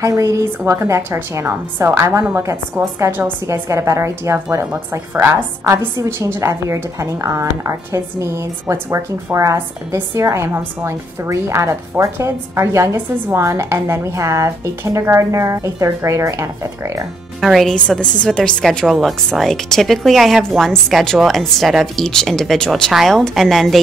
Hi ladies, welcome back to our channel. So I want to look at school schedules so you guys get a better idea of what it looks like for us. Obviously we change it every year depending on our kids' needs, what's working for us. This year I am homeschooling three out of four kids. Our youngest is one and then we have a kindergartner, a third grader, and a fifth grader. Alrighty, so this is what their schedule looks like. Typically, I have one schedule instead of each individual child, and then they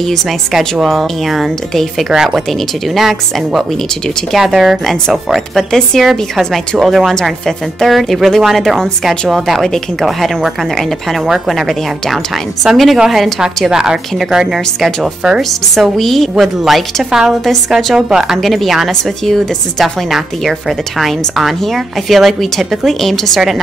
use my schedule and they figure out what they need to do next and what we need to do together and so forth. But this year, because my two older ones are in fifth and third, they really wanted their own schedule. That way, they can go ahead and work on their independent work whenever they have downtime. So, I'm going to go ahead and talk to you about our kindergartner schedule first. So, we would like to follow this schedule, but I'm going to be honest with you, this is definitely not the year for the times on here. I feel like we typically aim to start start at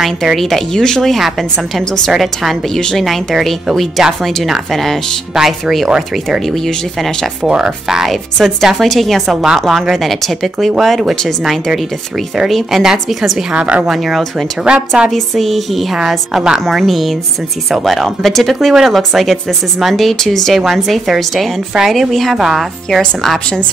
9.30. That usually happens. Sometimes we'll start at 10, but usually 9.30. But we definitely do not finish by 3 or 3.30. We usually finish at 4 or 5. So it's definitely taking us a lot longer than it typically would, which is 9.30 to 3.30. And that's because we have our one-year-old who interrupts, obviously. He has a lot more needs since he's so little. But typically what it looks like, it's this is Monday, Tuesday, Wednesday, Thursday, and Friday we have off. Here are some options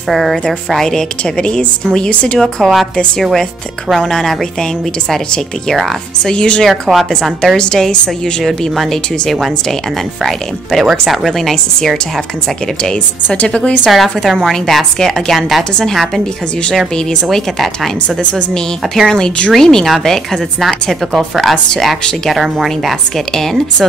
for their Friday activities. We used to do a co-op this year with Corona and everything. We decided to take the year off. So usually our co-op is on Thursday, so usually it would be Monday, Tuesday, Wednesday, and then Friday. But it works out really nice this year to have consecutive days. So typically we start off with our morning basket. Again, that doesn't happen because usually our baby is awake at that time. So this was me apparently dreaming of it because it's not typical for us to actually get our morning basket in. So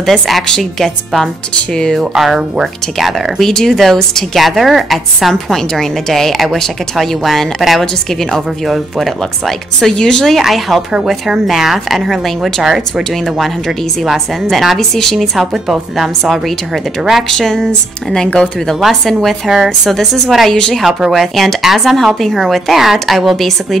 this actually gets bumped to our work together. We do those together at some point during the day. I wish I could tell you when, but I will just give you an overview of what it looks like. So usually I help her with her math and her language arts. We're doing the 100 easy lessons. And obviously, she needs help with both of them. So I'll read to her the directions and then go through the lesson with her. So this is what I usually help her with. And as I'm helping her with that, I will basically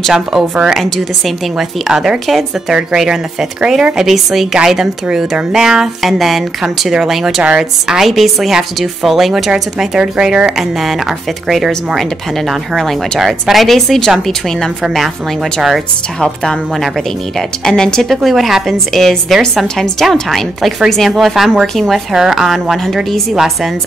jump over and do the same thing with the other kids, the third grader and the fifth grader. I basically guide them through their math and then come to their language arts. I basically have to do full language arts with my third grader, and then our fifth grader is more independent on her language arts. But I basically jump between them for math and language arts to help them whenever they need it. And then typically what happens is there's sometimes downtime. Like, for example, if I'm working with her on 100 easy lessons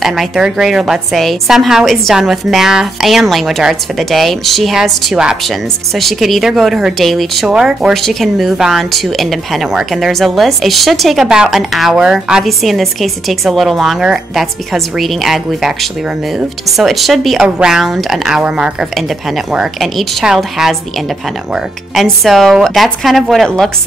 and my third grader, let's say, somehow is done with math and language arts for the day, she has two options. So she could either go to her daily chore or she can move on to independent work. And there's a list. It should take about an hour. Obviously, in this case, it takes a little longer. That's because reading egg we've actually removed. So it should be around an hour mark of independent work. And each child has the independent work. And so that's kind of what it looks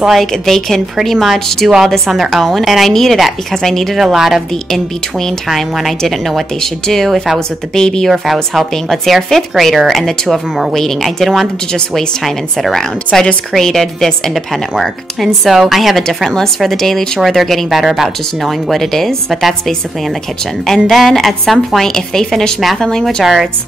like. They can pretty much do all this on their own. And I needed that because I needed a lot of the in between time when I didn't know what they should do, if I was with the baby or if I was helping, let's say, our fifth grader and the two of them were waiting. I didn't want them to just waste time and sit around. So I just created this independent work. And so I have a different list for the daily chore. They're getting better about just knowing what it is, but that's basically in the kitchen. And then at some point, if they finish math and language arts,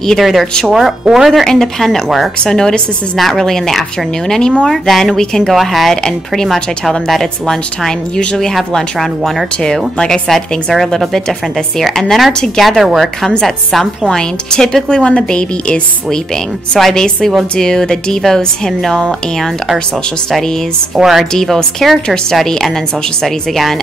either their chore or their independent work, so notice this is not really in the afternoon anymore, then we can go ahead and pretty much I tell them that it's lunchtime. Usually we have lunch around one or two. Like I said, things are a little bit different this year. And then our together work comes at some point, typically when the baby is sleeping. So I basically will do the Devos hymnal and our social studies or our Devos character study and then social studies again.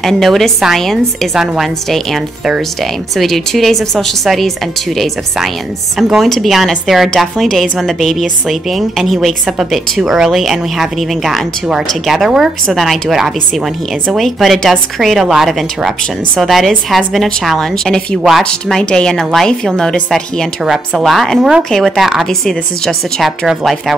And notice science is on Wednesday and Thursday. So we do two days of social studies and two days of science. I'm going to be honest, there are definitely days when the baby is sleeping and he wakes up a bit too early and we haven't even gotten to our together work. So then I do it obviously when he is awake, but it does create a lot of interruptions. So that is has been a challenge. And if you watched my day in a life, you'll notice that he interrupts a lot and we're okay with that. Obviously, this is just a chapter of life that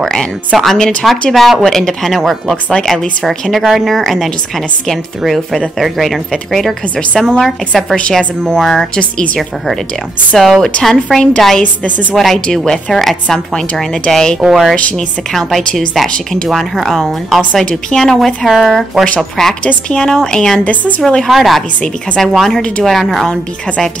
we're in. So I'm going to talk to you about what independent work looks like, at least for a kindergartner, and then just kind of skim through for the third grader and fifth grader because they're similar, except for she has a more just easier for her to do. So 10 frame dice, this is what I do with her at some point during the day, or she needs to count by twos that she can do on her own. Also, I do piano with her, or she'll practice piano, and this is really hard, obviously, because I want her to do it on her own because I have to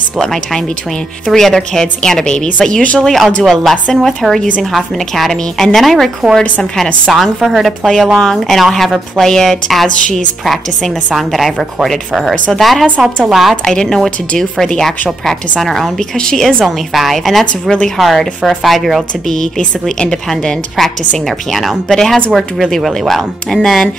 split my time between three other kids and a baby. But usually I'll do a lesson with her using Hoffman Academy, and then I record some kind of song for her to play along, and I'll have her play it as she's practicing the song that I've recorded for her. So that has helped a lot. I didn't know what to do for the actual practice on her own because she is only five, and that's really hard for a five year old to be basically independent practicing their piano. But it has worked really, really well. And then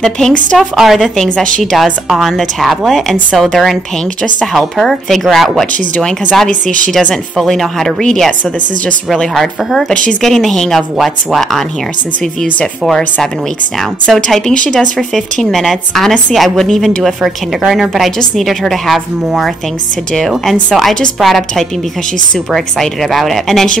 the ping pink stuff are the things that she does on the tablet, and so they're in pink just to help her figure out what she's doing because obviously she doesn't fully know how to read yet, so this is just really hard for her. But she's getting the hang of what's what on here since we've used it for seven weeks now. So typing she does for 15 minutes. Honestly, I wouldn't even do it for a kindergartner, but I just needed her to have more things to do. And so I just brought up typing because she's super excited about it. And then she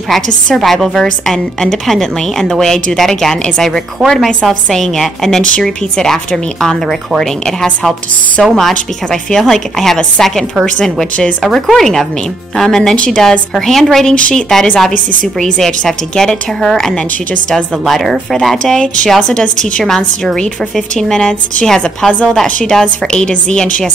practices her Bible verse and independently. And the way I do that again is I record myself saying it and then she repeats it after me on the recording. It has helped so much because I feel like I have a second person, which is a recording of me. Um, and then she does her handwriting sheet. That is obviously super easy. I just have to get it to her and then she just does the letter for that day. She also does teach your monster to read for 15 minutes. She has a puzzle that she does for A to Z and she has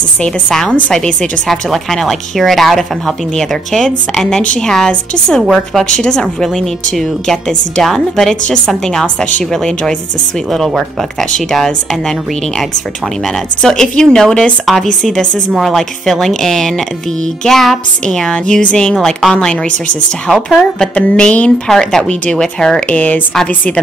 to say the sounds. So I basically just have to like kind of like hear it out if I'm helping the other kids. And then she has just a workbook. She doesn't really need to get this done, but it's just something else that she really enjoys. It's a sweet little workbook that she does and then reading eggs for 20 minutes. So if you notice, obviously this is more like filling in the gaps and using like online resources to help her. But the main part that we do with her is obviously the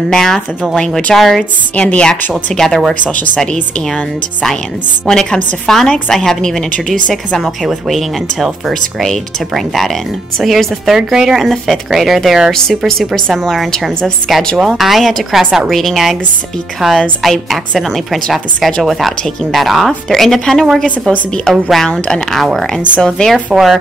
math, the language arts, and the actual together work social studies and science. When it comes to phonics, I haven't even introduced it because I'm okay with waiting until first grade to bring that in. So here's the third grader and the fifth grader. They're super, super similar in terms of schedule. I had to cross out reading eggs because I accidentally printed off the schedule without taking that off. Their independent work is supposed to be around an hour, and so therefore,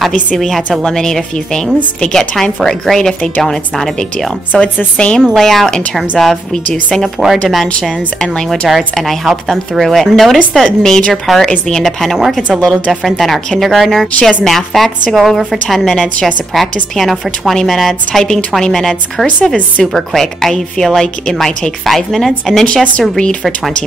obviously, we had to eliminate a few things. If they get time for it, great. If they don't, it's not a big deal. So it's the same layout in terms of we do Singapore, dimensions, and language arts, and I help them through it. Notice the major part is the independent work. It's a little different than our kindergartner. She has math facts to go over for 10 minutes. She has to practice piano for 20 minutes, typing 20 minutes. Cursive is super quick. I feel like it might take five minutes. And then she has to read for 20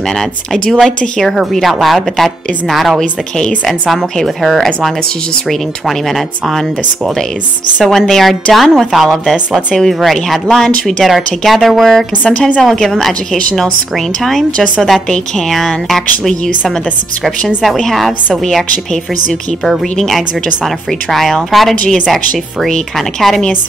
minutes. I do like to hear her read out loud, but that is not always the case. And so I'm okay with her as long as she's just reading 20 minutes on the school days. So when they are done with all of this, let's say we've already had lunch, we did our together work. Sometimes I will give them educational screen time just so that they can actually use some of the subscriptions that we have. So we actually pay for Zookeeper. Reading Eggs, we're just on a free trial. Prodigy is actually free. Khan Academy is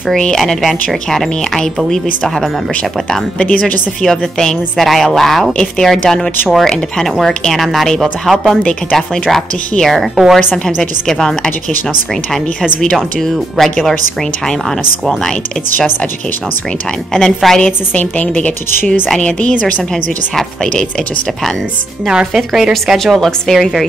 free. And Adventure Academy, I believe we still have a membership with them. But these are just a few of the things that I allow. If they are done with chore, independent work, and I'm not able to help them, they could definitely drop to here. Or sometimes I just give them educational screen time because we don't do regular screen time on a school night. It's just educational screen time. And then Friday, it's the same thing. They get to choose any of these, or sometimes we just have play dates. It just depends. Now, our fifth grader schedule looks very, very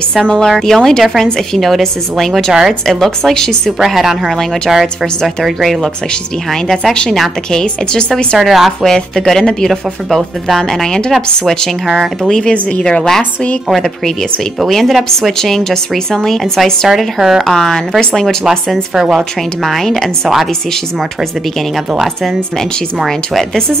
similar. The only difference, if you notice, is language arts. It looks like she's super ahead on her language arts versus our third grade. It looks like she's behind. That's actually not the case. It's just that we started off with the good and the beautiful for both of them, and I ended up switching her. I believe is either last week or the previous week, but we ended up switching just recently, and so I started her on first language lessons for a well-trained mind, and so obviously she's more towards the beginning of the lessons, and she's more into it. This is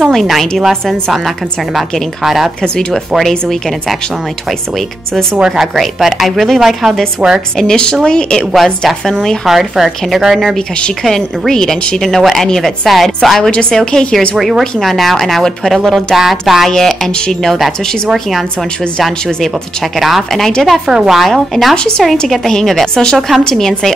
only 90 lessons, so I'm not concerned about getting caught up because we do it four days a week, and it's actually only twice a week. So this will work out great. But I really like how this works. Initially, it was definitely hard for our kindergartner because she couldn't read and she didn't know what any of it said. So I would just say, okay, here's what you're working on now, and I would put a little dot by it, and she'd know that's what she's working on. So when she done, she was able to check it off. And I did that for a while, and now she's starting to get the hang of it. So she'll come to me and say,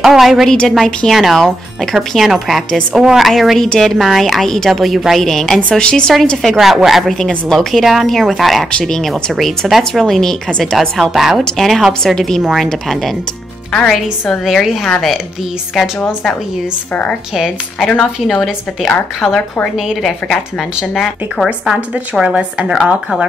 oh, I already did my piano, like her piano practice, or I already did my IEW writing. And so she's starting to figure out where everything is located on here without actually being able to read. So that's really neat because it does help out and it helps her to be more independent. Alrighty, so there you have it. The schedules that we use for our kids. I don't know if you noticed, but they are color coordinated. I forgot to mention that. They correspond to the chore list and they're all color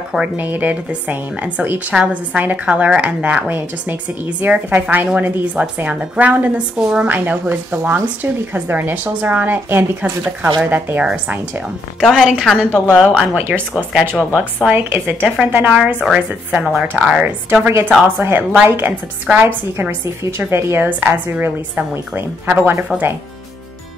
coordinated the same. And so each child is assigned a color and that way it just makes it easier. If I find one of these, let's say on the ground in the schoolroom, I know who it belongs to because their initials are on it and because of the color that they are assigned to. Go ahead and comment below on what your school schedule looks like. Is it different than ours or is it similar to ours? Don't forget to also hit like and subscribe so you can receive future future videos as we release them weekly. Have a wonderful day.